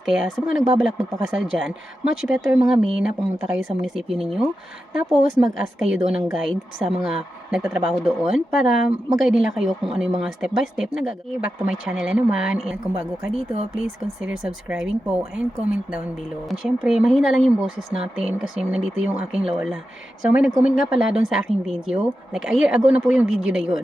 Kaya sa mga nagbabalak magpakasal dyan, much better mga may na pumunta kayo sa munisipyo ninyo. Tapos mag-ask kayo doon ng guide sa mga nagtatrabaho doon para mag-guide nila kayo kung ano yung mga step by step na gagawin. Back to my channel na naman. And kung bago ka dito, please consider subscribing po and comment down below. And syempre, mahina lang yung boses natin kasi nandito yung aking lola. So may nag-comment nga pala doon sa aking video. Like a year ago na po yung video na yun.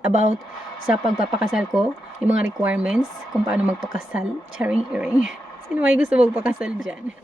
About sa pagpapakasal ko, yung mga requirements, kung paano magpakasal. Charing earring. Sino may gusto magpakasal dyan?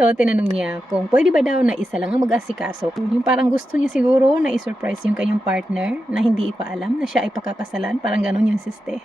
So, tinanong niya kung pwede ba daw na isa lang ang mag-asikaso. Yung parang gusto niya siguro na i-surprise yung kanyang partner na hindi ipaalam na siya ay pakakasalan. Parang ganun yung siste.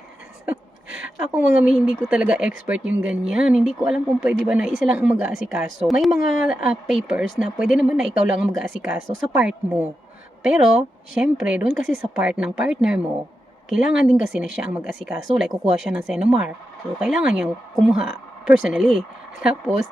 Ako mga mi, hindi ko talaga expert yung ganyan. Hindi ko alam kung pwede ba na isa lang ang mag-aasikaso. May mga ah, papers na pwede naman na ikaw lang ang mag-aasikaso sa part mo. Pero, syempre, doon kasi sa part ng partner mo, kailangan din kasi na siya ang mag-asikaso. Like, kukuha siya ng Senomar. So, kailangan niyang kumuha personally. Tapos,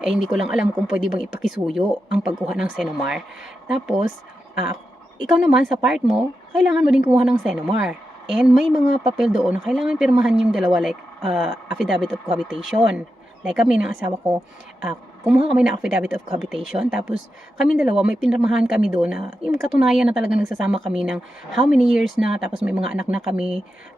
eh, hindi ko lang alam kung pwede bang ipakisuyo ang pagkuha ng Senomar. Tapos, ah, ikaw naman sa part mo, kailangan mo din kumuha ng Senomar. And may mga papel doon na kailangan pirmahan yung dalawa like ah, affidavit of cohabitation. Like kami ng asawa ko, ah, kumuha kami ng affidavit of cohabitation. Tapos kami dalawa, may pinirmahan kami doon na yung katunayan na talaga nagsasama kami ng how many years na. Tapos may mga anak na kami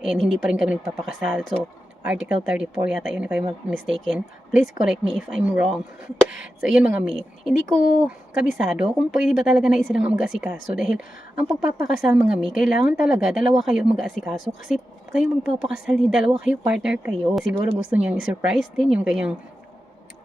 and hindi pa rin kami nagpapakasal. So, Article 34 yata yun, if I'm mistaken. Please correct me if I'm wrong. so, yun mga mi. Hindi ko kabisado kung pwede ba talaga na isa lang ang mag-asikaso dahil ang pagpapakasal mga mi, kailangan talaga dalawa kayo mag-asikaso kasi kayo magpapakasal ni dalawa kayo, partner kayo. Siguro gusto niyang i-surprise din yung kanyang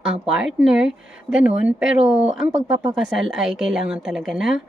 ah, partner, ganun. Pero ang pagpapakasal ay kailangan talaga na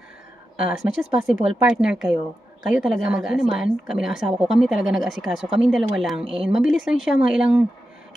ah, as much as possible, partner kayo kayo talaga Sa mag akin naman, kami ng asawa ko, kami talaga nag-asikaso. Kaming dalawa lang. And mabilis lang siya, mga ilang,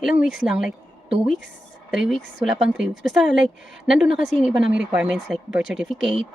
ilang weeks lang. Like, two weeks, three weeks, wala pang three weeks. Basta like, nandun na kasi yung iba naming requirements like birth certificate,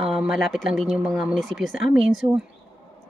uh, malapit lang din yung mga munisipyo sa amin. So,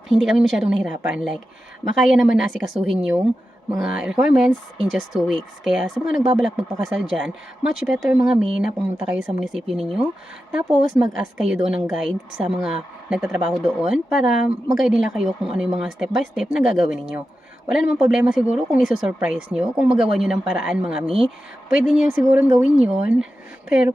hindi kami masyadong nahirapan. Like, makaya naman na asikasuhin yung mga requirements in just two weeks. Kaya sa mga nagbabalak magpakasal dyan, much better mga may na pumunta kayo sa munisipyo ninyo. Tapos mag-ask kayo doon ng guide sa mga nagtatrabaho doon para mag-guide nila kayo kung ano yung mga step by step na gagawin ninyo. Wala namang problema siguro kung iso-surprise nyo, kung magawa nyo ng paraan mga mi. Pwede niya siguro gawin yon pero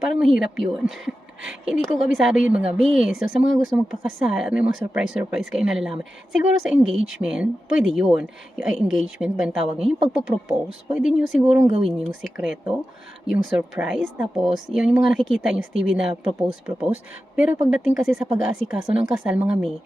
parang mahirap yun. hindi ko kabisado yun mga bis. So, sa mga gusto magpakasal at may mga surprise-surprise kayo nalalaman, siguro sa engagement, pwede yun. Yung ay, engagement ba ang tawag niya? Yung pagpo-propose, pwede nyo sigurong gawin yung sekreto, yung surprise, tapos yun yung mga nakikita nyo sa TV na propose-propose. Pero pagdating kasi sa pag-aasikaso ng kasal mga mi,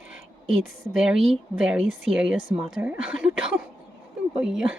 it's very, very serious matter. Ano daw? Ano ba yan?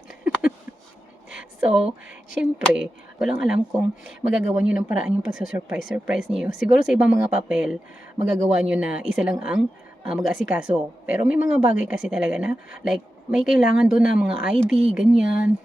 So, syempre, walang alam kung magagawa nyo ng paraan yung pagsa-surprise, surprise nyo. Siguro sa ibang mga papel, magagawa nyo na isa lang ang uh, mag-asikaso. Pero may mga bagay kasi talaga na, like, may kailangan doon na mga ID, ganyan,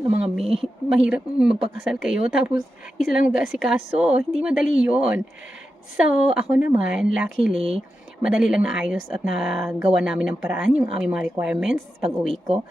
na mga may, mahirap magpakasal kayo, tapos isa lang mag-asikaso. Hindi madali yon So, ako naman, luckily, madali lang naayos at nagawa namin ng paraan yung aming mga requirements pag uwi ko.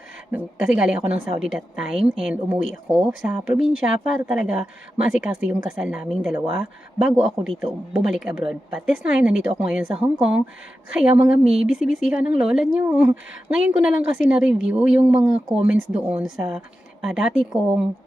Kasi galing ako ng Saudi that time and umuwi ako sa probinsya para talaga maasikaso yung kasal naming dalawa bago ako dito bumalik abroad. But this time, nandito ako ngayon sa Hong Kong. Kaya mga may, bisibisihan ng lola nyo. Ngayon ko na lang kasi na-review yung mga comments doon sa uh, dati kong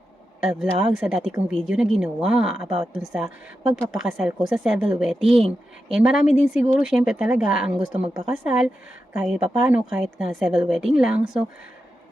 uh, vlog sa dati kong video na ginawa about dun sa pagpapakasal ko sa civil wedding. And marami din siguro syempre talaga ang gusto magpakasal kahit papano kahit na civil wedding lang. So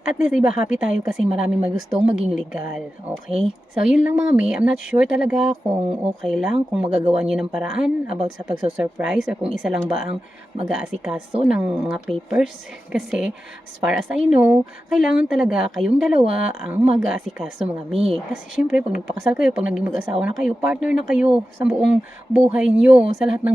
at least iba happy tayo kasi maraming magustong maging legal. Okay? So, yun lang mga may. I'm not sure talaga kung okay lang, kung magagawa nyo ng paraan about sa pagso-surprise or kung isa lang ba ang mag-aasikaso ng mga papers. Kasi, as far as I know, kailangan talaga kayong dalawa ang mag-aasikaso mga may. Kasi syempre, pag nagpakasal kayo, pag naging mag-asawa na kayo, partner na kayo sa buong buhay nyo, sa lahat ng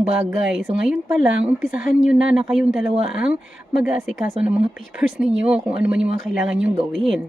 bagay. So, ngayon pa lang, umpisahan nyo na na kayong dalawa ang mag-aasikaso ng mga papers ninyo, kung ano man yung mga kailangan kailangan yung gawin.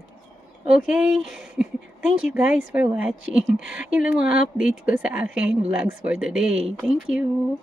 Okay? Thank you guys for watching. Yun lang mga update ko sa aking vlogs for today. Thank you!